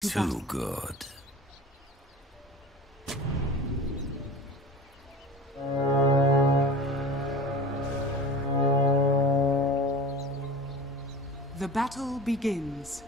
Too good. The battle begins.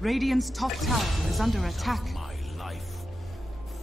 Radiant's top tower is under attack. My life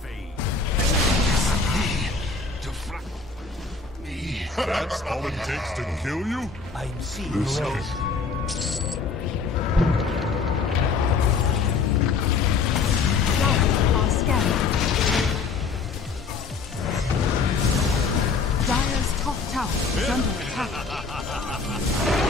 fades. That's all it takes to kill you? I'm seeing red. Are scattered. Dire's top tower is under attack.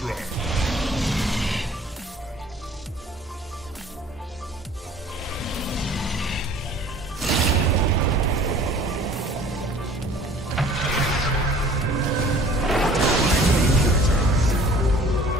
Thunderstruck.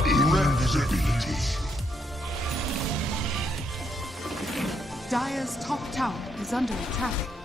Invisibility. Dire's top tower is under attack.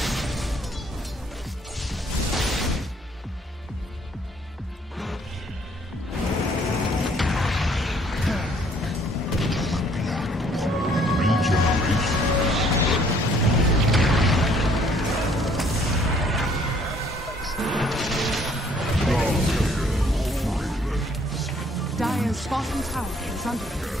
Bottom tower is under attack.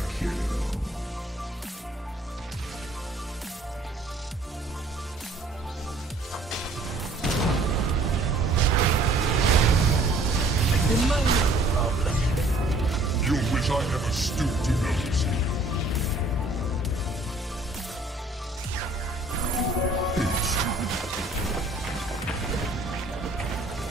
You wish I never stooped to notice you.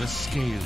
The scales.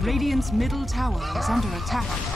Radiant's middle tower is under attack.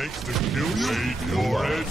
Takes to kill your head.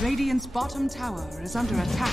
Radiant's bottom tower is under attack.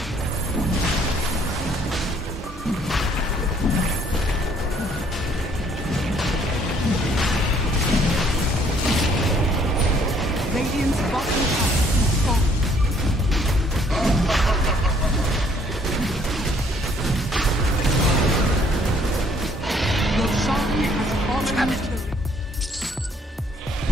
Radiant's bottom tower is falling.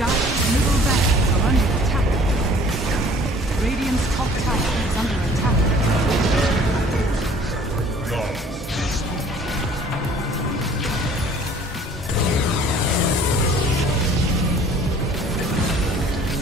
Dire's middle barracks are under attack. Radiant's top tower is under attack.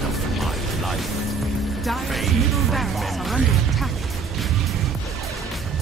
Of my life. Dire's middle barracks are under attack.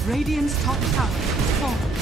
Radiant's top tower is fallen.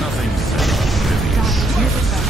Nothing so Dire's middle barracks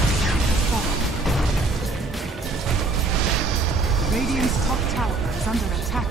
Radiant's top tower is under attack.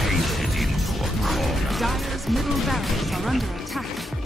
painted into a corner. Dire's middle barracks are under attack.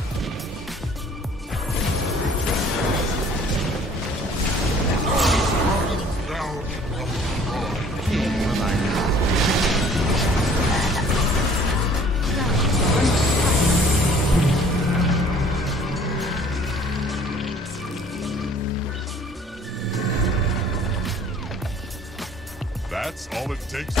That's all it takes to.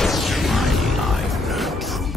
Dire's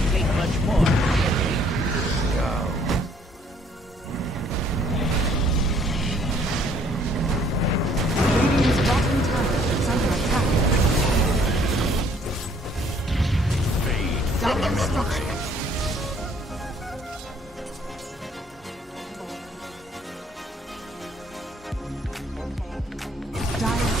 Dire's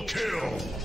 Kill!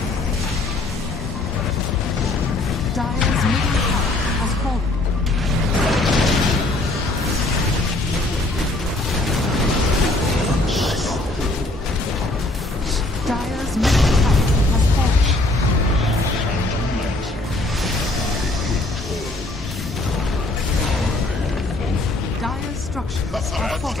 Dire's structures are That's falling.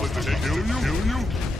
all it takes to kill you?